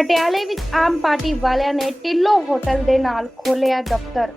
ਪਟਿਆਲੇ ਵਿੱਚ ਆਮ ਪਾਰਟੀ ਵਾਲਿਆਂ ਨੇ ਟਿੱਲੋ ਹੋਟਲ ਦੇ ਨਾਲ ਖੋਲ੍ਹਿਆ ਦਫ਼ਤਰ।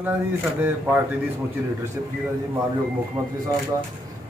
ਪਹਿਲਾਂ ਜੀ ਸਾਡੇ ਪਾਰਟੀ ਦੀ ਸਮੁੱਚੀ ਲੀਡਰਸ਼ਿਪ ਜੀ ਦਾ ਜੀ, ਮਾਨਯੋਗ ਮੁੱਖ ਮੰਤਰੀ ਸਾਹਿਬ ਦਾ,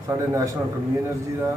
ਸਾਡੇ ਨੈਸ਼ਨਲ ਕਨਵੀਨਰ ਜੀ ਦਾ,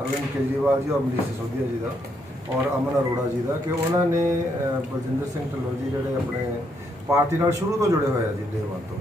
ਅਰਵਿੰਦ ਕੇਜਰੀਵਾਲ ਜੀ ਔਰ ਮਨੀਸ਼ ਸਿਸੋਦੀਆ ਜੀ ਦਾ ਔਰ ਅਮਨ ਅਰੋੜਾ ਜੀ ਦਾ, ਕਿ ਉਹਨਾਂ ਨੇ ਬਲਜਿੰਦਰ ਸਿੰਘ ਢਿੱਲੋਂ ਜੀ ਜਿਹੜੇ ਆਪਣੇ ਪਾਰਟੀ ਨਾਲ ਸ਼ੁਰੂ ਤੋਂ ਜੁੜੇ ਹੋਏ ਆ ਜੀ ਡੇ ਵਨ ਤੋਂ।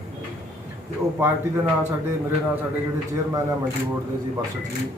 ਤੇ ਉਹ ਪਾਰਟੀ ਦੇ ਨਾਲ ਸਾਡੇ, ਮੇਰੇ ਨਾਲ ਸਾਡੇ ਜਿਹੜੇ ਚੇਅਰਮੈਨ ਆ, ਮੰਡੀ ਬੋਰਡ ਦੇ ਜੀ ਬਖਸ਼ਤ ਜੀ,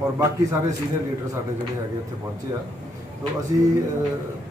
ਔਰ ਬਾਕੀ ਸਾਰੇ ਸੀਨੀਅਰ ਲੀਡਰ ਸਾਡੇ ਜਿਹੜੇ ਹੈਗੇ ਉੱਥੇ ਪਹੁੰਚੇ ਆ। ਸੋ ਅਸੀਂ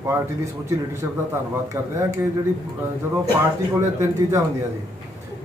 ਪਾਰਟੀ ਦੀ ਸਮੁੱਚੀ ਲੀਡਰਸ਼ਿਪ ਦਾ ਧੰਨਵਾਦ ਕਰਦੇ ਹਾਂ ਕਿ ਜਿਹੜੀ ਜਦੋਂ ਪਾਰਟੀ ਕੋਲੇ ਤਿੰਨ ਚੀਜ਼ਾਂ ਹੁੰਦੀਆਂ ਜੀ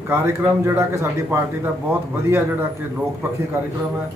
ਕਾਰਜਕ੍ਰਮ ਜਿਹੜਾ ਕਿ ਸਾਡੀ ਪਾਰਟੀ ਦਾ ਬਹੁਤ ਵਧੀਆ ਜਿਹੜਾ ਕਿ ਲੋਕ ਪੱਖੀ ਕਾਰਜਕ੍ਰਮ ਹੈ,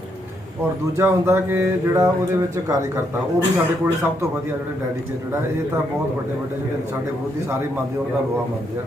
ਔਰ ਦੂਜਾ ਹੁੰਦਾ ਕਿ ਜਿਹੜਾ ਉਹਦੇ ਵਿੱਚ ਕਾਰਜਕਰਤਾ, ਉਹ ਵੀ ਸਾਡੇ ਕੋਲੇ ਸਭ ਤੋਂ ਵਧੀਆ ਜਿਹੜੇ ਡੈਡੀਕੇਟਡ ਹੈ ਇਹ ਤਾਂ ਬਹੁਤ ਵੱਡੇ ਵੱਡੇ ਜਿਹੜੇ ਸਾਡੇ ਵਿਰੋਧੀ ਸਾਰੇ ਮੰਨਦੇ ਉਹਨਾਂ ਦਾ ਲੋਹਾ ਮੰਨਦੇ ਆ।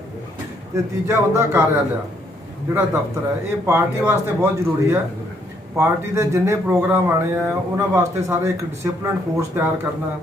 ਤੇ ਤੀਜਾ ਹੁੰਦਾ ਕਾਰਿਆਲਿਆ, ਜਿਹੜਾ ਦਫ਼ਤਰ ਹੈ, ਇਹ ਪਾਰਟੀ ਵਾਸਤੇ ਬਹੁਤ ਜ਼ਰੂਰੀ ਹੈ। ਪਾਰਟੀ ਦੇ ਜਿੰਨੇ ਪ੍ਰੋਗਰਾਮ ਆਣੇ ਆ, ਉਹਨਾਂ ਵਾਸਤੇ ਸਾਰੇ ਇੱਕ ਡਿਸਪਲਿਨਡ ਫੋਰਸ ਤਿਆਰ ਕਰਨਾ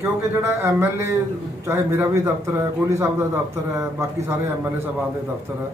ਕਿਉਂਕਿ ਜਿਹੜਾ ਐਮਐਲਏ ਚਾਹੇ ਮੇਰਾ ਵੀ ਦਫ਼ਤਰ ਹੈ, ਕੋਹਲੀ ਸਾਹਿਬ ਦਾ ਦਫ਼ਤਰ ਹੈ, ਬਾਕੀ ਸਾਰੇ ਐਮਐਲਏ ਸਾਹਿਬਾਨ ਦੇ ਦਫ਼ਤਰ ਹੈ,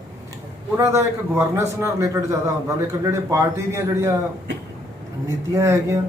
ਉਹਨਾਂ ਦਾ ਇੱਕ ਗਵਰਨੈਂਸ ਨਾਲ ਰਿਲੇਟਡ ਜ਼ਿਆਦਾ ਹੁੰਦਾ। ਲੇਕਿਨ ਜਿਹੜੇ ਪਾਰਟੀ ਦੀਆਂ ਜਿਹੜੀਆਂ ਨੀਤੀਆਂ ਹੈਗੀਆਂ,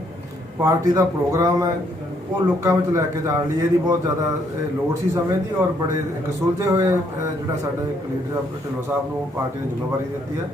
ਪਾਰਟੀ ਦਾ ਪ੍ਰੋਗਰਾਮ ਹੈ, ਉਹ ਲੋਕਾਂ ਵਿੱਚ ਲੈ ਕੇ ਜਾਣ ਲਈ ਇਹਦੀ ਬਹੁਤ ਜ਼ਿਆਦਾ, ਇਹ ਲੋੜ ਸੀ ਸਮੇਂ ਦੀ ਔਰ ਬੜੇ ਇੱਕ ਸੁਲਝੇ ਹੋਏ ਜਿਹੜਾ ਸਾਡੇ ਲੀਡਰ ਢਿੱਲੋਂ ਸਾਹਿਬ ਨੂੰ ਪਾਰਟੀ ਨੇ ਜ਼ਿੰਮੇਵਾਰੀ ਦਿੱਤੀ ਹੈ।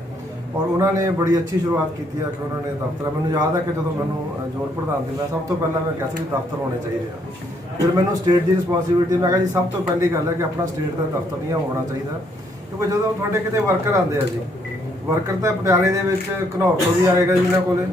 ਔਰ ਉਹਨਾਂ ਨੇ ਬੜੀ ਅੱਛੀ ਸ਼ੁਰੂਆਤ ਕੀਤੀ ਹੈ ਕਿ ਉਹਨਾਂ ਨੇ ਦਫ਼ਤਰ ਮੈਨੂੰ ਯਾਦ ਹੈ ਕਿ ਜਦੋਂ ਮੈਨੂੰ ਅਹ, ਜ਼ੋਨ ਪ੍ਰਧਾਨ ਦੇ ਸਭ ਤੋਂ ਪਹਿਲਾਂ ਮੈਂ ਕਿਹਾ ਸੀ ਵੀ ਦਫ਼ਤਰ ਹੋਣੇ ਚਾਹੀਦੇ ਆ। ਫਿਰ ਮੈਨੂੰ ਸਟੇਟ ਦੀ ਰਿਸਪੌਂਸਿਬਿਲਟੀ ਮੈਂ ਕਿਹਾ ਜੀ ਸਭ ਤੋਂ ਪਹਿਲੀ ਗੱਲ ਹੈ ਕਿ ਆਪਣਾ ਸਟੇਟ ਦਾ ਦਫ਼ਤਰ ਨਹੀਂ ਹੋਣਾ ਚਾਹੀਦਾ ਕਿਉਂਕਿ ਜਦੋਂ ਤੁਹਾਡੇ ਕਿਤੇ ਵਰਕਰ ਆਉਂਦੇ ਆ ਜੀ ਵਰਕਰ ਤਾਂ ਪਟਿਆਲੇ ਦੇ ਵਿੱਚ ਘਨੌਰ ਤੋਂ ਵੀ ਆਏਗਾ ਜੀ ਇਹਨਾਂ ਕੋਲੇ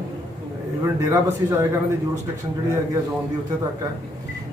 ਇਵਨ ਡੇਰਾ ਬੱਸੀ ਚ ਆਏਗਾ ਇਹਨਾਂ ਦੀ ਜੂਰਿਸਡਿਕਸ਼ਨ ਜਿਹੜੀ ਹੈਗੀ ਆ ਜ਼ੋਨ ਦੀ ਉੱਥੇ ਤੱਕ ਹੈ।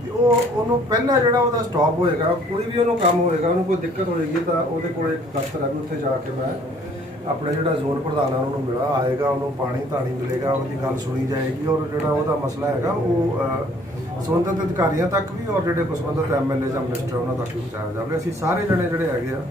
ਤੇ ਉਹ ਉਹਨੂੰ ਪਹਿਲਾਂ ਜਿਹੜਾ ਉਹਦਾ ਸਟਾਪ ਹੋਏਗਾ ਕੋਈ ਵੀ ਉਹਨੂੰ ਕੰਮ ਹੋਏਗਾ ਉਹਨੂੰ ਕੋਈ ਦਿੱਕਤ ਹੋਏਗੀ ਤਾਂ ਉਹਦੇ ਕੋਲ ਇੱਕ ਦਫ਼ਤਰ ਹੈ ਵੀ ਉੱਥੇ ਜਾ ਕੇ ਮੈਂ ਆਪਣੇ ਜਿਹੜਾ ਜ਼ੋਨ ਪ੍ਰਧਾਨ ਆ, ਉਹਨੂੰ ਮਿਲਾ, ਆਏਗਾ, ਉਹਨੂੰ ਪਾਣੀ ਧਾਣੀ ਮਿਲੇਗਾ, ਉਹਦੀ ਗੱਲ ਸੁਣੀ ਜਾਏਗੀ ਔਰ ਜਿਹੜਾ ਉਹਦਾ ਮਸਲਾ ਹੈਗਾ, ਉਹ ਸੰਬੰਧਿਤ ਅਧਿਕਾਰੀਆਂ ਤੱਕ ਵੀ ਔਰ ਜਿਹੜੇ ਕੋਈ ਸੰਬੰਧਿਤ ਐਮਐਲਏ ਜਾਂ ਮਿਨਿਸਟਰ ਉਹਨਾਂ ਤੱਕ ਵੀ ਪਹੁੰਚਾਇਆ ਜਾਵੇ। ਅਸੀਂ ਸਾਰੇ ਜਣੇ ਜਿਹੜੇ ਹੈਗੇ ਆ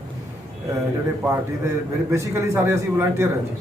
ਜਿਹੜੇ ਪਾਰਟੀ ਦੇ ਬੇਸਿਕਲੀ ਸਾਰੇ ਅਸੀਂ ਵਲੰਟੀਅਰ ਹਾਂ ਜੀ।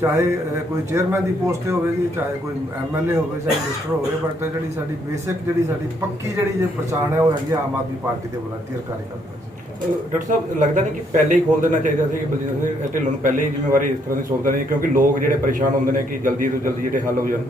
ਚਾਹੇ ਕੋਈ ਚੇਅਰਮੈਨ ਦੀ ਪੋਸਟ ਤੇ ਹੋਵੇ ਜੀ ਚਾਹੇ ਕੋਈ ਐਮਐਲਏ ਹੋਵੇ ਜਾਂ ਮਿਨਿਸਟਰ ਹੋਵੇ ਬਟ ਜਿਹੜੀ ਸਾਡੀ ਬੇਸਿਕ ਜਿਹੜੀ ਸਾਡੀ ਪੱਕੀ ਜਿਹੜੀ ਜੇ ਪਛਾਣ ਹੈ ਉਹ ਹੈਗੀ ਆਮ ਆਦਮੀ ਪਾਰਟੀ ਦੇ ਵਲੰਟੀਅਰ ਕਾਰਜਕਰਤਾ ਜੀ। ਡਾਕਟਰ ਸਾਹਿਬ ਲੱਗਦਾ ਨਹੀਂ ਕਿ ਪਹਿਲੇ ਹੀ ਖੋਲ ਦੇਣਾ ਚਾਹੀਦਾ ਸੀ ਕਿ ਬਲਜਿੰਦਰ ਸਿੰਘ ਢਿੱਲੋਂ ਨੂੰ ਪਹਿਲੇ ਹੀ ਜ਼ਿੰਮੇਵਾਰੀ ਇਸ ਤਰ੍ਹਾਂ ਦੀ ਸੌਂਪ ਦੇਣੀ ਕਿਉਂਕਿ ਲੋਕ ਜਿਹੜੇ ਪਰੇਸ਼ਾਨ ਹੁੰਦੇ ਨੇ ਕਿ ਜਲਦੀ ਤੋਂ ਜਲਦੀ ਜਿਹੜੇ ਹੱਲ ਹੋ ਜਾਣ।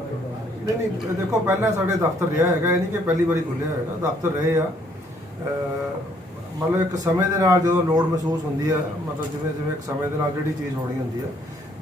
ਨਹੀਂ ਨਹੀਂ ਦੇਖੋ ਪਹਿਲਾਂ ਸਾਡੇ ਦਫ਼ਤਰ ਰਿਹਾ ਹੈਗਾ ਇਹ ਨਹੀਂ ਕਿ ਪਹਿਲੀ ਵਾਰੀ ਖੁੱਲਿਆ ਹੈਗਾ ਦਫ਼ਤਰ ਰਹੇ ਆ। ਮਤਲਬ ਇੱਕ ਸਮੇਂ ਦੇ ਨਾਲ ਜਦੋਂ ਲੋੜ ਮਹਿਸੂਸ ਹੁੰਦੀ ਆ ਮਤਲਬ ਜਿਵੇਂ ਜਿਵੇਂ ਇੱਕ ਸਮੇਂ ਦੇ ਨਾਲ ਜਿਹੜੀ ਚੀਜ਼ ਹੋਣੀ ਹੁੰਦੀ ਆ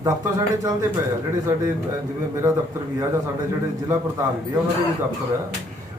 ਦਫ਼ਤਰ ਸਾਡੇ ਚੱਲਦੇ ਪਏ ਆ, ਜਿਹੜੇ ਸਾਡੇ ਜਿਵੇਂ ਮੇਰਾ ਦਫ਼ਤਰ ਵੀ ਆ ਜਾਂ ਸਾਡੇ ਜਿਹੜੇ ਜ਼ਿਲ੍ਹਾ ਪ੍ਰਧਾਨ ਵੀ ਆ, ਉਹਨਾਂ ਦੇ ਵੀ ਦਫ਼ਤਰ ਆ।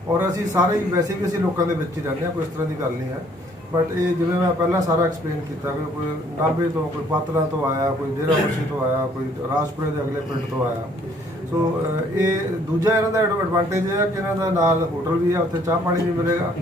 ਔਰ ਅਸੀਂ ਸਾਰੇ ਵੈਸੇ ਵੀ ਅਸੀਂ ਲੋਕਾਂ ਦੇ ਵਿੱਚ ਹੀ ਰਹਿੰਦੇ ਆ, ਕੋਈ ਇਸ ਤਰ੍ਹਾਂ ਦੀ ਗੱਲ ਨਹੀਂ ਹੈ। ਬਟ ਇਹ ਜਿਵੇਂ ਮੈਂ ਪਹਿਲਾਂ ਸਾਰਾ ਐਕਸਪਲੇਨ ਕੀਤਾ ਕਿ ਕੋਈ ਨਾਭੇ ਤੋਂ, ਕੋਈ ਪਾਤਲਾ ਤੋਂ ਆਇਆ, ਕੋਈ ਡੇਰਾ ਮੁਰਸ਼ੀ ਤੋਂ ਆਇਆ, ਕੋਈ ਰਾਜਪੁਰੇ ਦੇ ਅਗਲੇ ਪਿੰਡ ਤੋਂ ਆਇਆ। ਸੋ ਇਹ ਦੂਜਾ ਇਹਨਾਂ ਦਾ ਐਡਵਾਂਟੇਜ ਹੈ ਕਿ ਇਹਨਾਂ ਦਾ ਨਾਲ ਹੋਟਲ ਵੀ ਹੈ ਉੱਥੇ ਚਾਹ ਪਾਣੀ ਵੀ ਮਿਲੇਗਾ।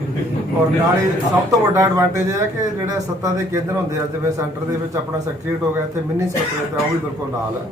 ਔਰ ਨਾਲ ਨਾਲੇ ਸਭ ਤੋਂ ਵੱਡਾ ਐਡਵਾਂਟੇਜ ਹੈ ਕਿ ਜਿਹੜੇ ਸੱਤਾ ਦੇ ਕੇਂਦਰ ਹੁੰਦੇ ਆ, ਜਿਵੇਂ ਸੈਂਟਰ ਦੇ ਵਿੱਚ ਆਪਣਾ ਸੈਕਟਰੀਏਟ ਹੋ ਗਿਆ, ਇੱਥੇ ਮਿੰਨੀ ਸੈਕਟਰੀਏਟ ਆ, ਉਹ ਵੀ ਬਿਲਕੁਲ ਨਾਲ ਹੈ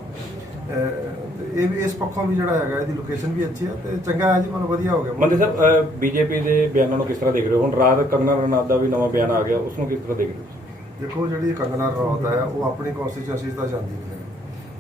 ਇਹ ਵੀ ਇਸ ਪੱਖੋਂ ਵੀ ਜਿਹੜਾ ਹੈਗਾ ਇਹਦੀ ਲੋਕੇਸ਼ਨ ਵੀ ਅੱਛੀ ਹੈ ਤੇ ਚੰਗਾ ਹੈ ਜੀ ਮੈਨੂੰ ਵਧੀਆ ਹੋ ਗਿਆ। ਮੰਦੇ ਸਾਹਿਬ ਬੀਜੇਪੀ ਦੇ ਬਿਆਨਾਂ ਨੂੰ ਕਿਸ ਤਰ੍ਹਾਂ ਦੇਖ ਰਹੇ ਹੋ? ਹੁਣ ਰਾਤ ਕੰਗਨਾ ਰਣਾਤ ਦਾ ਵੀ ਨਵਾਂ ਬਿਆਨ ਆ ਗਿਆ ਉਸ ਨੂੰ ਕਿਸ ਤਰ੍ਹਾਂ ਦੇਖ ਰਹੇ ਹੋ? ਦੇਖੋ ਜਿਹੜੀ ਕੰਗਨਾ ਰਣੌਤ ਹੈ ਉਹ ਆਪਣੀ ਕਨਸਟੀਚੁਐਂਸੀ ਦਾ ਜਾਂਦੀ ਨਹੀਂ ਹੈ।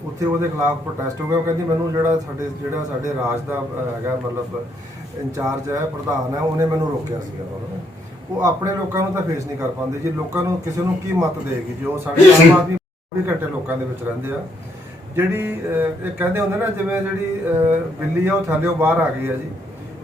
ਉੱਥੇ ਉਹਦੇ ਖਿਲਾਫ ਪ੍ਰੋਟੈਸਟ ਹੋ ਗਿਆ ਉਹ ਕਹਿੰਦੀ ਮੈਨੂੰ ਜਿਹੜਾ ਸਾਡੇ ਜਿਹੜਾ ਸਾਡੇ ਰਾਜ ਦਾ ਹੈਗਾ ਮਤਲਬ ਇੰਚਾਰਜ ਹੈ ਪ੍ਰਧਾਨ ਹੈ ਉਹਨੇ ਮੈਨੂੰ ਰੋਕਿਆ ਸੀਗਾ। ਮਤਲਬ ਉਹ ਆਪਣੇ ਲੋਕਾਂ ਨੂੰ ਤਾਂ ਫੇਸ ਨਹੀਂ ਕਰ ਪਾਉਂਦੇ ਜੀ। ਲੋਕਾਂ ਨੂੰ ਕਿਸੇ ਨੂੰ ਕੀ ਮਤ ਦੇਗੀ? ਜੋ ਸਾਡੇ ਆਮ ਆਦਮੀ 24 ਘੰਟੇ ਲੋਕਾਂ ਦੇ ਵਿੱਚ ਰਹਿੰਦੇ ਆ। ਜਿਹੜੀ ਇਹ ਕਹਿੰਦੇ ਹੁੰਦੇ ਨਾ ਜਿਵੇਂ ਜਿਹੜੀ ਅਹ, ਬਿੱਲੀ ਆ ਉਹ ਥੱਲੇੋਂ ਬਾਹਰ ਆ ਗਈ ਆ ਜੀ।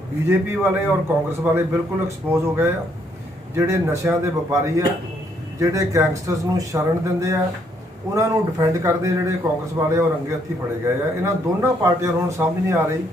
ਬੀਜੇਪੀ ਵਾਲੇ ਔਰ ਕਾਂਗਰਸ ਵਾਲੇ ਬਿਲਕੁਲ ਐਕਸਪੋਜ਼ ਹੋ ਗਏ ਆ। ਜਿਹੜੇ ਨਸ਼ਿਆਂ ਦੇ ਵਪਾਰੀ ਆ ਜਿਹੜੇ ਗੈਂਗਸਟਰਸ ਨੂੰ ਸ਼ਰਨ ਦਿੰਦੇ ਆ ਉਹਨਾਂ ਨੂੰ ਡਿਫੈਂਡ ਕਰਦੇ ਜਿਹੜੇ ਕਾਂਗਰਸ ਵਾਲੇ ਔਰ ਰੰਗੇ ਹੱਥੀ ਫੜੇ ਗਏ ਆ। ਇਹਨਾਂ ਦੋਨਾਂ ਪਾਰਟੀਆਂ ਨੂੰ ਹੁਣ ਸਮਝ ਨਹੀਂ ਆ ਰਹੀ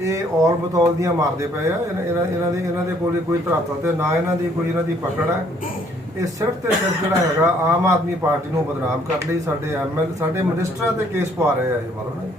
ਇਹ ਔਰ ਬਤੌਲ ਦੀਆਂ ਮਾਰਦੇ ਪਏ ਆ। ਇਹਨਾਂ ਇਹਨਾਂ ਦੇ ਇਹਨਾਂ ਦੇ ਕੋਲ ਕੋਈ ਧਰਾਤਲ ਤੇ ਨਾ ਇਹਨਾਂ ਦੀ ਕੋਈ ਇਹਨਾਂ ਦੀ ਪਕੜ ਹੈ ਇਹ ਸਿਰਫ ਤੇ ਸਿਰਫ ਜਿਹੜਾ ਹੈਗਾ, ਆਮ ਆਦਮੀ ਪਾਰਟੀ ਨੂੰ ਬਦਨਾਮ ਕਰਨ ਲਈ ਸਾਡੇ ਐਮਐਲ ਸਾਡੇ ਮਿਨਿਸਟਰਾਂ ਤੇ ਕੇਸ ਪਵਾ ਰਹੇ ਆ ਇਹ ਮਤਲਬ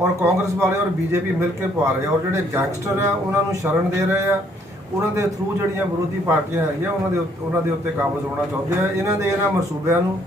ਔਰ ਕਾਂਗਰਸ ਵਾਲੇ ਔਰ ਬੀਜੇਪੀ ਮਿਲ ਕੇ ਪਵਾ ਰਹੇ ਆ, ਔਰ ਜਿਹੜੇ ਗੈਂਗਸਟਰ ਆ, ਉਹਨਾਂ ਨੂੰ ਸ਼ਰਨ ਦੇ ਰਹੇ ਆ। ਉਹਨਾਂ ਦੇ ਥਰੂ ਜਿਹੜੀਆਂ ਵਿਰੋਧੀ ਪਾਰਟੀਆਂ ਹੈਗੀਆਂ, ਉਹਨਾਂ ਦੇ ਉੱਤੇ- ਉਹਨਾਂ ਦੇ ਉੱਤੇ ਕਾਬਜ਼ ਹੋਣਾ ਚਾਹੁੰਦੇ ਆ। ਇਹਨਾਂ ਦੇ, ਇਹਨਾਂ ਮਨਸੂਬਿਆਂ ਨੂੰ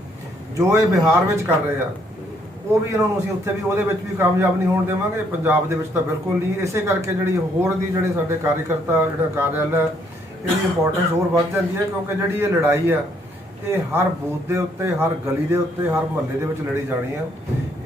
ਜੋ ਇਹ ਬਿਹਾਰ ਵਿੱਚ ਕਰ ਰਹੇ ਆ, ਉਹ ਵੀ ਇਹਨਾਂ ਨੂੰ ਅਸੀਂ ਉੱਥੇ ਵੀ, ਉਹਦੇ ਵਿੱਚ ਵੀ ਕਾਮਯਾਬ ਨਹੀਂ ਹੋਣ ਦੇਵਾਂਗੇ। ਪੰਜਾਬ ਦੇ ਵਿੱਚ ਤਾਂ ਬਿਲਕੁਲ ਨਹੀਂ। ਇਸੇ ਕਰਕੇ ਜਿਹੜੀ ਹੋਰ ਦੀ ਜਿਹੜੇ ਸਾਡੇ ਕਾਰਜਕਰਤਾ, ਜਿਹੜਾ ਕਾਰਜਾਲਾ ਇਹਦੀ ਇੰਪੋਰਟੈਂਸ ਹੋਰ ਵੱਧ ਜਾਂਦੀ ਹੈ ਕਿਉਂਕਿ ਜਿਹੜੀ ਇਹ ਲੜਾਈ ਆ, ਇਹ ਹਰ ਬੂਥ ਦੇ ਉੱਤੇ, ਹਰ ਗਲੀ ਦੇ ਉੱਤੇ, ਹਰ ਮਹੱਲੇ ਦੇ ਵਿੱਚ ਲੜੀ ਜਾਣੀ ਆ।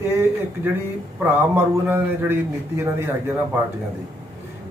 ਇਹ ਇੱਕ ਜਿਹੜੀ ਭਰਾ ਮਾਰੂ ਇਹਨਾਂ ਨੇ, ਜਿਹੜੀ ਨੀਤੀ ਇਹਨਾਂ ਦੀ ਹੈਗੀ ਆ ਨਾ ਪਾਰਟੀਆਂ ਦੀ।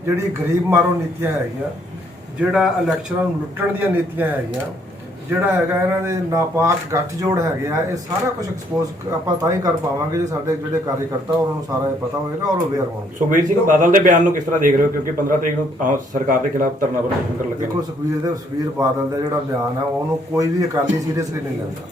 ਜਿਹੜੀ ਗਰੀਬ ਮਾਰੋ ਨੀਤੀਆਂ ਹੈਗੀਆਂ, ਜਿਹੜਾ ਇਲੈਕਸ਼ਨਾਂ ਨੂੰ ਲੁੱਟਣ ਦੀਆਂ ਨੀਤੀਆਂ ਹੈਗੀਆਂ ਜਿਹੜਾ ਹੈਗਾ ਇਹਨਾਂ ਦੇ ਨਾਪਾਕ ਗੱਠਜੋੜ ਹੈਗੇ ਆ ਇਹ ਸਾਰਾ ਕੁਝ ਐਕਸਪੋਜ਼ ਆਪਾਂ ਤਾਂ ਹੀ ਕਰ ਪਾਵਾਂਗੇ ਜੇ ਸਾਡੇ ਜਿਹੜੇ ਕਾਰਜਕਰਤਾ ਉਹਨਾਂ ਨੂੰ ਸਾਰਾ ਇਹ ਪਤਾ ਹੋਏਗਾ ਔਰ ਅਵੇਅਰ ਹੋਣਗੇ। ਸੁਖਬੀਰ ਸਿੰਘ ਬਾਦਲ ਦੇ ਬਿਆਨ ਨੂੰ ਕਿਸ ਤਰ੍ਹਾਂ ਦੇਖ ਰਹੇ ਹੋ? ਕਿਉਂਕਿ 15 ਤਰੀਕ ਨੂੰ ਆਮ ਸਰਕਾਰ ਦੇ ਖਿਲਾਫ ਧਰਨਾ ਪ੍ਰਦਰਸ਼ਨ ਕਰਨ ਲੱਗੇ ਦੇਖੋ। ਸੁਖਬੀਰ ਦੇ ਸੁਖਬੀਰ ਬਾਦਲ ਦਾ ਜਿਹੜਾ ਬਿਆਨ ਆ ਉਹਨੂੰ ਕੋਈ ਵੀ ਅਕਾਲੀ ਸੀਰੀਅਸਲੀ ਨਹੀਂ ਲੈਂਦਾ।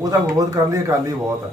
ਉਹਦਾ ਵਿਰੋਧ ਕਰਨ ਲਈ ਅਕਾਲੀ ਬਹੁਤ ਆ।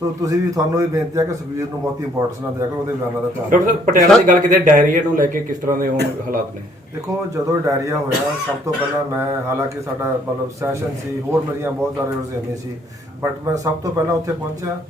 ਸੋ ਤੁਸੀਂ ਵੀ ਤੁਹਾਨੂੰ ਵੀ ਬੇਨਤੀ ਆ ਕਿ ਸੁਖਬੀਰ ਨੂੰ ਬਹੁਤੀ ਇੰਪੋਰਟੈਂਸ ਨਾ ਦਿਆ ਕਰੋ ਉਹਦੇ ਬਿਆਨਾਂ ਦਾ ਧਿਆਨ ਡਾਕਟਰ ਸਾਹਿਬ ਪਟਿਆਲਾ ਦੀ ਗੱਲ ਕਿਤੇ ਡਾਇਰੀਆ ਨੂੰ ਲੈ ਕੇ ਕਿਸ ਤਰ੍ਹਾਂ ਦੇ ਹੁਣ ਹਾਲਾਤ ਨੇ? ਦੇਖੋ ਜਦੋਂ ਡਾਇਰੀਆ ਹੋਇਆ ਸਭ ਤੋਂ ਪਹਿਲਾਂ ਮੈਂ ਹਾਲਾਂਕਿ ਸਾਡਾ ਮਤਲਬ ਸੈਸ਼ਨ ਸੀ ਹੋਰ ਮੇਰੀਆਂ ਬਹੁਤ ਸਾਰੇ ਰੁਝੇਵੇਂ ਸੀ ਬਟ ਮੈਂ ਸਭ ਤੋਂ ਪਹਿਲਾਂ ਉੱਥੇ ਪਹੁੰਚਿਆ।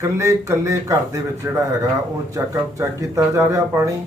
ਕੱਲੇ ਕੱਲੇ ਘਰ ਦੇ ਵਿੱਚ ਜਿਹੜਾ ਹੈਗਾ ਉਹ ਚੈੱਕਅਪ ਚੈੱਕ ਕੀਤਾ ਜਾ ਰਿਹਾ ਪਾਣੀ।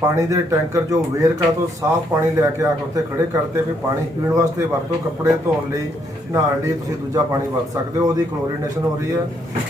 ਪਾਣੀ ਦੇ ਟੈਂਕਰ ਜੋ ਵੇਰਕਾ ਤੋਂ ਸਾਫ਼ ਪਾਣੀ ਲੈ ਕੇ ਆ ਕੇ ਉੱਥੇ ਖੜੇ ਕਰਤੇ ਵੀ ਪਾਣੀ ਪੀਣ ਵਾਸਤੇ ਵਰਤੋ ਕੱਪੜੇ ਧੋਣ ਲਈ, ਨਹਾਉਣ ਲਈ ਤੁਸੀਂ ਦੂਜਾ ਪਾਣੀ ਵਰਤ ਸਕਦੇ ਹੋ, ਉਹਦੀ ਕਲੋਰੀਨੇਸ਼ਨ ਹੋ ਰਹੀ ਹੈ।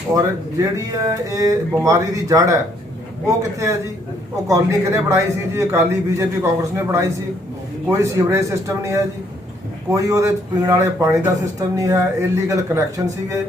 ਔਰ ਜਿਹੜੀ ਹੈ ਇਹ ਬਿਮਾਰੀ ਦੀ ਜੜ ਹੈ, ਉਹ ਕਿੱਥੇ ਹੈ ਜੀ? ਉਹ ਕਾਲਨੀ ਕਿਹਨੇ ਬਣਾਈ ਸੀ ਜੀ? ਅਕਾਲੀ ਬੀਜੇਪੀ ਕਾਂਗਰਸ ਨੇ ਬਣਾਈ ਸੀ। ਕੋਈ ਸੀਵਰੇਜ ਸਿਸਟਮ ਨਹੀਂ ਹੈ ਜੀ। ਕੋਈ ਉਹਦੇ 'ਚ ਪੀਣ ਵਾਲੇ ਪਾਣੀ ਦਾ ਸਿਸਟਮ ਨਹੀਂ ਹੈ। ਇਲੀਗਲ ਕਨੈਕਸ਼ਨ ਸੀਗੇ।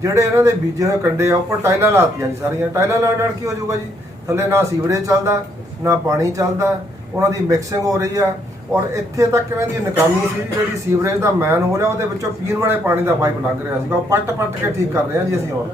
ਜਿਹੜੇ ਇਹਨਾਂ ਦੇ ਬੀਜੇ ਹੋਏ ਕੰਡੇ ਆ ਉੱਪਰ ਟਾਈਲਾਂ ਲਾਤੀਆਂ ਜੀ ਸਾਰੀਆਂ। ਟਾਈਲਾਂ ਲਾਉਣ ਨਾਲ ਕੀ ਹੋ ਜਾਊਗਾ ਜੀ? ਥੱਲੇ ਨਾ ਸੀਵਰੇਜ ਚੱਲਦਾ, ਨਾ ਪਾਣੀ ਚੱਲਦਾ, ਉਹਨਾਂ ਦੀ ਮਿਕਸਿੰਗ ਹੋ ਰਹੀ ਆ। ਔਰ ਇੱਥੇ ਤੱਕ ਇਹਨਾਂ ਦੀ ਨਕਾਮੀ ਸੀ ਜਿਹੜੀ ਸੀਵਰੇਜ ਦਾ ਮੈਨ ਹੋ ਰਿਹਾ, ਉਹਦੇ ਵਿੱਚੋਂ ਪੀਣ ਵਾਲੇ ਪਾਣੀ ਦਾ ਪਾਈਪ ਲੰਘ ਰਿਹਾ ਸੀਗਾ। ਉਹ ਪੱਟ ਪੱਟ ਕੇ ਠੀਕ ਕਰ ਰਹੇ ਹਾਂ ਜੀ ਅਸੀਂ ਹੁਣ।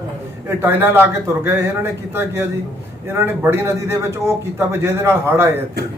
ਇਹ ਟਾਈਲਾਂ ਲਾ ਕੇ ਤੁਰ ਗਏ ਇਹਨਾਂ ਨੇ ਕੀਤਾ ਕੀ ਜੀ? ਇਹਨਾਂ ਨੇ ਬੜੀ ਨਦੀ ਦੇ ਵਿੱਚ ਉਹ ਕੀਤਾ ਵੀ ਜਿਹਦੇ ਨਾਲ ਹੜ ਆਏ ਇੱਥੇ।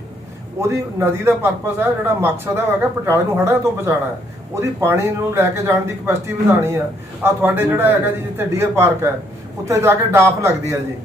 ਉਹਦੀ ਨਦੀ ਦਾ ਪਰਪਸ ਹੈ ਜਿਹੜਾ ਮਕਸਦ ਹੈ ਉਹ ਹੈਗਾ ਪਟਿਆਲੇ ਨੂੰ ਹੜ੍ਹਾਂ ਤੋਂ ਬਚਾਉਣਾ। ਹੈ ਉਹਦੀ ਪਾਣੀ ਨੂੰ ਲੈ ਕੇ ਜਾਣ ਦੀ ਕਪੈਸਿਟੀ ਵਧਾਣੀ ਆ। ਆ ਤੁਹਾਡੇ ਜਿਹੜਾ ਹੈਗਾ ਜੀ, ਜਿੱਥੇ ਡੀਅਰ ਪਾਰਕ ਹੈ ਉੱਥੇ ਜਾ ਕੇ ਡਾਫ ਲੱਗਦੀ ਹੈ ਜੀ।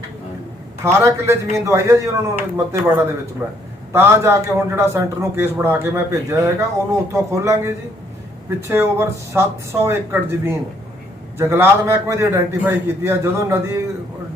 18 ਕਿੱਲੇ ਜ਼ਮੀਨ ਦਵਾਈ ਹੈ ਜੀ ਉਹਨਾਂ ਨੂੰ ਮੱਤੇਵਾੜਾ ਦੇ ਵਿੱਚ ਮੈਂ। ਤਾਂ ਜਾ ਕੇ ਹੁਣ ਜਿਹੜਾ ਸੈਂਟਰ ਨੂੰ ਕੇਸ ਬਣਾ ਕੇ ਮੈਂ ਭੇਜਿਆ ਹੈਗਾ, ਉਹਨੂੰ ਉੱਥੋਂ ਖੋਲਾਂਗੇ ਜੀ। ਪਿੱਛੇ ਓਵਰ 700 ਏਕੜ ਜ਼ਮੀਨ। ਜੰਗਲਾਤ ਮਹਿਕਮੇ ਦੀ ਆਇਡੈਂਟੀਫਾਈ ਕੀਤੀ ਹੈ ਜਦੋਂ ਨਦੀ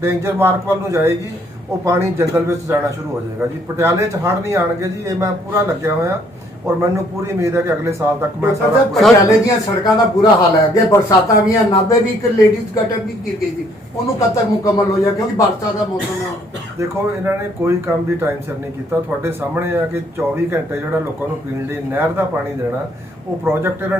ਡੇਂਜਰ ਮਾਰਕ ਵੱਲ ਨੂੰ ਜਾਏਗੀ, ਉਹ ਪਾਣੀ ਜੰਗਲ ਵਿੱਚ ਜਾਣਾ ਸ਼ੁਰੂ ਹੋ ਜਾਏਗਾ ਜੀ। ਪਟਿਆਲੇ 'ਚ ਹੜ੍ਹ ਨਹੀਂ ਆਣਗੇ ਜੀ, ਇਹ ਮੈਂ ਪੂਰਾ ਲੱਗਿਆ ਹੋਇਆ। ਔਰ ਮੈਨੂੰ ਪੂਰੀ ਉਮੀਦ ਹੈ ਕਿ ਅਗਲੇ ਸਾਲ ਤੱਕ ਮੈਂ ਸਾਰਾ ਪਟਿਆਲੇ ਦੀਆਂ ਸੜਕਾਂ ਦਾ ਬੁਰਾ ਹਾਲ ਹੈ। ਅੱਗੇ ਬਰਸਾਤਾਂ ਵੀ ਆ ਨਾਭੇ ਵੀ ਇੱਕ ਲੇਡੀਜ਼ ਗਟਰ ਵੀ ਗਿਰ ਗਈ ਸੀ। ਉਹਨੂੰ ਕਦ ਤੱਕ ਮੁਕੰਮਲ ਹੋ ਜਾ ਕਿਉਂਕਿ ਬਰਸਾਤ ਦਾ ਮੌਸਮ ਹੈ ਦੇਖੋ ਇਹਨਾਂ ਨੇ ਕੋਈ ਕੰਮ ਵੀ ਟਾਈਮ ਸਿਰ ਨਹੀਂ ਕੀਤਾ। ਤੁਹਾਡੇ ਸਾਹਮਣੇ ਆ ਕਿ 24 ਘੰਟੇ ਜਿਹੜਾ ਲੋਕਾਂ ਨੂੰ ਪੀਣ ਲਈ ਨਹਿਰ ਦਾ ਪਾਣੀ ਦੇਣਾ ਉਹ ਪ੍ਰੋਜੈਕਟ ਇਹਨਾਂ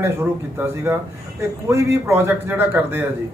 ਨੇ ਸ਼ੁਰੂ ਕੀਤਾ ਸੀਗਾ। ਇਹ ਕੋਈ ਵੀ ਪ੍ਰੋਜੈਕਟ ਜਿਹੜਾ ਕਰਦੇ ਆ ਜੀ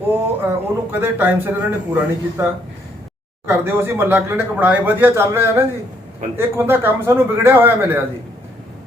ਉਹ ਉਹਨੂੰ ਕਦੇ ਟਾਈਮ ਸਿਰ ਇਹਨਾਂ ਨੇ ਪੂਰਾ ਨਹੀਂ ਕੀਤਾ। ਕਰਦੇ ਹੋ ਅਸੀਂ ਮੱਲਾ ਕਲੀਨਿਕ ਬਣਾਏ ਵਧੀਆ ਚੱਲ ਰਿਹਾ ਨਾ ਜੀ। ਇੱਕ ਹੁੰਦਾ ਕੰਮ ਸਾਨੂੰ ਵਿਗੜਿਆ ਹੋਇਆ ਮਿਲਿਆ ਜੀ।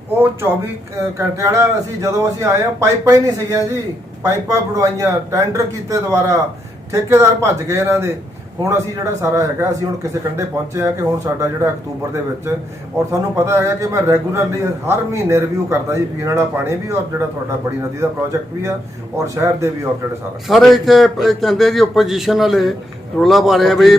ਉਹ 24 ਕ- ਵਾਲਾ ਅਸੀਂ ਜਦੋਂ ਅਸੀਂ ਆਏ ਆ, ਪਾਈਪਾਂ ਹੀ ਨਹੀਂ ਸੀਗੀਆਂ ਜੀ। ਪਾਈਪਾਂ ਬਣਵਾਈਆਂ ਟੈਂਡਰ ਕੀਤੇ ਦੁਬਾਰਾ। ਠੇਕੇਦਾਰ ਭੱਜ ਗਏ ਇਹਨਾਂ ਦੇ। ਹੁਣ ਅਸੀਂ ਜਿਹੜਾ ਸਾਰਾ ਹੈਗਾ, ਅਸੀਂ ਹੁਣ ਕਿਸੇ ਕੰਡੇ ਪਹੁੰਚੇ ਆ ਕਿ ਹੁਣ ਸਾਡਾ ਜਿਹੜਾ ਅਕਤੂਬਰ ਦੇ ਵਿੱਚ, ਔਰ ਤੁਹਾਨੂੰ ਪਤਾ ਹੈਗਾ ਕਿ ਮੈਂ ਰੈਗੂਲਰਲੀ ਹਰ ਮਹੀਨੇ ਰਿਵਿਊ ਕਰਦਾ ਜੀ, ਪੀਣ ਵਾਲਾ ਪਾਣੀ ਵੀ, ਔਰ ਜਿਹੜਾ ਤੁਹਾਡਾ ਬੜੀ ਨਦੀ ਦਾ ਪ੍ਰੋਜੈਕਟ ਵੀ ਆ, ਔਰ ਸ਼ਹਿਰ ਦੇ ਵੀ, ਔਰ ਜਿਹੜੇ ਸਾਰਾ। ਸਾਰੇ ਇੱਥੇ ਕਹਿੰਦੇ ਜੀ ਆਪੋਜੀਸ਼ਨ ਵਾਲੇ ਰੋਲਾ ਪਾ ਰਹੇ ਆ ਵੀ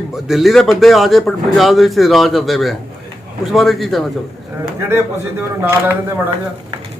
ਦਿੱਲੀ ਦੇ ਬੰਦੇ ਆ ਜੇ ਪੰਜਾਬ ਦੇ ਵਿੱਚ ਰਾਜ ਕਰਦੇ ਪਏ ਉਸ ਬਾਰੇ ਕੀ ਕਹਿਣਾ ਚਾਹੋਗੇ? ਅਹ ਕਿਹੜੇ ਤੁਸੀਂ ਦੇ ਉਹਨੂੰ ਨਾਂ ਲੈ ਦਿੰਦੇ ਮਾੜਾ ਜਿਹਾ।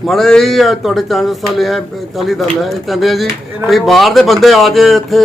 ਮਾੜਾ ਇਹੀ ਆ ਤੁਹਾਡੇ ਚਾਂਸਸ ਵਾਲੇ ਆ ਅਕਾਲੀ ਦਲ ਹੈ ਇਹ ਕਹਿੰਦੇ ਆ ਜੀ ਵੀ ਬਾਹਰ ਦੇ ਬੰਦੇ ਆ ਜੇ ਇੱਥੇ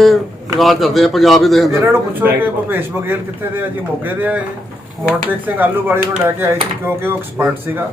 ਰਾਜ ਕਰਦੇ ਆ ਪੰਜਾਬ ਦੇ ਅੰਦਰ। ਇਹਨਾਂ ਨੂੰ ਪੁੱਛੋ ਕਿ ਭੁਪੇਸ਼ ਬਘੇਲ ਕਿੱਥੇ ਦੇ ਆ ਜੀ ਮੋਗੇ ਦੇ ਆ ਇਹ? ਮੋਨਟੇਕ ਸਿੰਘ ਆਲੂਵਾਲੀ ਨੂੰ ਲੈ ਕੇ ਆਏ ਸੀ ਕਿਉਂਕਿ ਉਹ ਐਕਸਪਰਟ ਸੀਗਾ।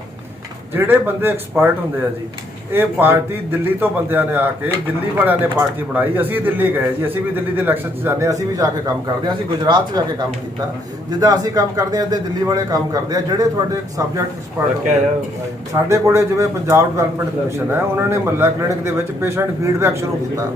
ਜਿਹੜੇ ਬੰਦੇ ਐਕਸਪਰਟ ਹੁੰਦੇ ਆ ਜੀ ਇਹ ਪਾਰਟੀ ਦਿੱਲੀ ਤੋਂ ਬੰਦਿਆਂ ਨੇ ਆ ਕੇ ਦਿੱਲੀ ਵਾਲਿਆਂ ਨੇ ਪਾਰਟੀ ਬਣਾਈ। ਅਸੀਂ ਦਿੱਲੀ ਗਏ ਜੀ ਅਸੀਂ ਵੀ ਦਿੱਲੀ ਦੇ ਇਲੈਕਸ਼ਨ 'ਚ ਜਾਂਦੇ ਅਸੀਂ ਵੀ ਜਾ ਕੇ ਕੰਮ ਕਰਦੇ ਅਸੀਂ ਗੁਜਰਾਤ 'ਚ ਜਾ ਕੇ ਕੰਮ ਕੀਤਾ। ਜਿੱਦਾਂ ਅਸੀਂ ਕੰਮ ਕਰਦੇ ਹਾਂ ਇੱਦਾਂ ਦਿੱਲੀ ਵਾਲੇ ਕੰਮ ਕਰਦੇ ਆ। ਜਿਹੜੇ ਤੁਹਾਡੇ ਸਬਜੈਕਟ ਐਕਸਪਰਟ ਸਾਡੇ ਕੋਲੇ ਜਿਵੇਂ ਪੰਜਾਬ ਡਿਵੈਲਪਮੈਂਟ ਕਮਿਸ਼ਨ ਹੈ ਉਹਨਾਂ ਨੇ ਮੱਲਾ ਕਲੀਨਿਕ ਦੇ ਵਿੱਚ ਪੇਸ਼ੈਂਟ ਫੀਡਬੈਕ ਸ਼ੁਰੂ ਕੀਤਾ।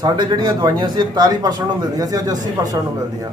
ਸਾਡੇ ਜਿਹੜੀਆਂ ਦਵਾਈਆਂ ਸੀ 41% ਨੂੰ ਮਿਲਦੀਆਂ ਸੀ ਅੱਜ 80% ਨੂੰ ਮਿਲਦੀਆਂ।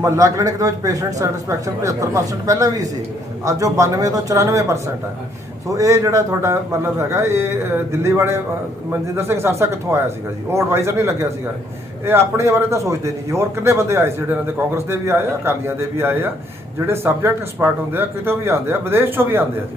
ਮੱਲਾ ਕਲੀਨਿਕ ਦੇ ਵਿੱਚ ਪੇਸ਼ੈਂਟ ਸੈਟੀਸਫੈਕਸ਼ਨ 75% ਪਹਿਲਾਂ ਵੀ ਸੀ। ਅੱਜ ਉਹ 92 ਤੋਂ 94% ਹੈ। ਸੋ ਇਹ ਜਿਹੜਾ ਤੁਹਾਡਾ ਮਤਲਬ ਹੈਗਾ ਇਹ ਦਿੱਲੀ ਵਾਲੇ ਮਨਜਿੰਦਰ ਸਿੰਘ ਸਰਸਾ ਕਿੱਥੋਂ ਆਇਆ ਸੀਗਾ ਜੀ? ਉਹ ਐਡਵਾਈਜ਼ਰ ਨਹੀਂ ਲੱਗਿਆ ਸੀਗਾ। ਇਹ ਆਪਣੇ ਬਾਰੇ ਤਾਂ ਸੋਚਦੇ ਨਹੀਂ ਜੀ। ਹੋਰ ਕਿੰਨੇ ਬੰਦੇ ਆਏ ਸੀ ਜਿਹੜੇ ਇਹਨਾਂ ਦੇ? ਕਾਂਗਰਸ ਦੇ ਵੀ ਆਏ ਆ ਅਕਾਲੀਆਂ ਦੇ ਵੀ ਆਏ ਆ ਜਿਹੜੇ ਸਬਜੈਕਟ ਐਕਸਪਰਟ ਹੁੰਦੇ ਆ ਕਿਤੋਂ ਵੀ ਆਉਂਦੇ ਆ ਵਿਦੇਸ਼ ਚੋਂ ਵੀ ਆਉਂਦੇ ਆ ਜੀ।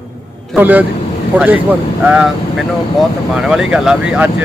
ਬੋਲਿਆ ਜੀ। ਮੈਨੂੰ ਬਹੁਤ ਮਾਣ ਵਾਲੀ ਗੱਲ ਆ ਵੀ ਅੱਜ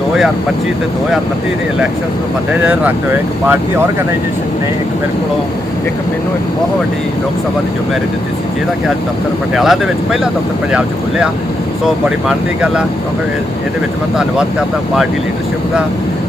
2025 ਤੇ 2029 ਦੇ ਇਲੈਕਸ਼ਨਸ ਨੂੰ ਮੱਦੇਨਜ਼ਰ ਰੱਖਦੇ ਹੋਏ ਇੱਕ ਪਾਰਟੀ ਆਰਗੇਨਾਈਜੇਸ਼ਨ ਨੇ ਇੱਕ ਮੇਰੇ ਕੋਲੋਂ ਇੱਕ ਮੈਨੂੰ ਇੱਕ ਬਹੁਤ ਵੱਡੀ ਲੋਕ ਸਭਾ ਦੀ ਜ਼ਿੰਮੇਵਾਰੀ ਦਿੱਤੀ ਸੀ, ਜਿਹਦਾ ਕਿ ਅੱਜ ਦਫ਼ਤਰ ਪਟਿਆਲਾ ਦੇ ਵਿੱਚ ਪਹਿਲਾ ਦਫ਼ਤਰ ਪੰਜਾਬ 'ਚ ਖੁੱਲਿਆ ਸੋ ਬੜੀ ਮਾਣ ਦੀ ਗੱਲ ਆ ਕਿਉਂਕਿ ਇਹ- ਇਹਦੇ ਵਿੱਚ ਮੈਂ ਧੰਨਵਾਦ ਕਰਦਾ ਪਾਰਟੀ ਲੀਡਰਸ਼ਿਪ ਦਾ।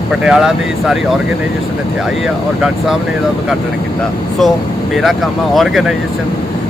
ਪਟਿਆਲਾ ਦੀ ਸਾਰੀ ਆਰਗੇਨਾਈਜੇਸ਼ਨ ਇੱਥੇ ਆਈ ਆ ਔਰ ਡਾਕਟਰ ਸਾਹਿਬ ਨੇ ਇਹਦਾ ਉਦਘਾਟਨ ਕੀਤਾ। ਸੋ ਮੇਰਾ ਕੰਮ ਆ ਆਰਗੇਨਾਈਜੇਸ਼ਨ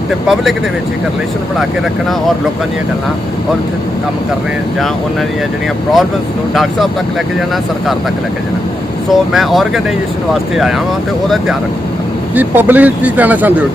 ਤੇ ਪਬਲਿਕ ਦੇ ਵਿੱਚ ਇੱਕ ਰਿਲੇਸ਼ਨ ਬਣਾ ਕੇ ਰੱਖਣਾ ਔਰ ਲੋਕਾਂ ਦੀਆਂ ਗੱਲਾਂ ਔਰ ਉੱਥੇ ਕੰਮ ਕਰ ਰਹੇ ਆ ਜਾਂ ਉਹਨਾਂ ਦੀਆਂ ਜਿਹੜੀਆਂ ਪ੍ਰੋਬਲਮਸ ਨੂੰ ਡਾਕਟਰ ਸਾਹਿਬ ਤੱਕ ਲੈ ਕੇ ਜਾਣਾ, ਸਰਕਾਰ ਤੱਕ ਲੈ ਕੇ ਜਾਣਾ। ਸੋ ਮੈਂ ਆਰਗੇਨਾਈਜੇਸ਼ਨ ਵਾਸਤੇ ਆਇਆ ਵਾਂ ਤੇ ਉਹਦਾ ਧਿਆਨ ਰੱਖੂੰਗਾ। ਕੀ ਪਬਲਿਕ ਕੀ ਕਹਿਣਾ ਚਾਹੁੰਦੇ ਹੋ?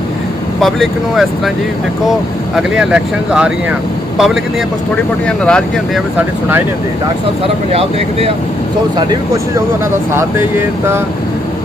ਪਬਲਿਕ ਨੂੰ ਇਸ ਤਰ੍ਹਾਂ ਜੀ ਦੇਖੋ ਅਗਲੀਆਂ ਇਲੈਕਸ਼ਨਸ ਆ ਰਹੀਆਂ। ਪਬਲਿਕ ਦੀਆਂ ਕੁਝ ਥੋੜੀ ਬਹੁਤੀਆਂ ਨਾਰਾਜ਼ਗੀਆਂ ਹੁੰਦੀਆਂ ਵੀ ਸਾਡੀ ਸੁਣਾਈ ਨਹੀਂ ਹੁੰਦੀ। ਡਾਕਟਰ ਸਾਹਿਬ ਸਾਰਾ ਪੰਜਾਬ ਦੇਖਦੇ ਆ। ਸੋ ਸਾਡੀ ਵੀ ਕੋਸ਼ਿਸ਼ ਹੋਊਗੀ ਉਹਨਾਂ ਦਾ ਸਾਥ ਦੇਈਏ ਤਾਂ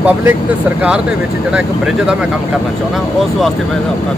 ਪਬਲਿਕ ਤੇ ਸਰਕਾਰ ਦੇ ਵਿੱਚ ਜਿਹੜਾ ਇੱਕ ਬ੍ਰਿਜ ਦਾ ਮੈਂ ਕੰਮ ਕਰਨਾ ਚਾਹੁੰਦਾ ਉਸ ਵਾਸਤੇ ਮੈਂ ਆਪਣਾ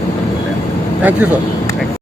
ਥੈਂਕ ਯੂ ਸਰ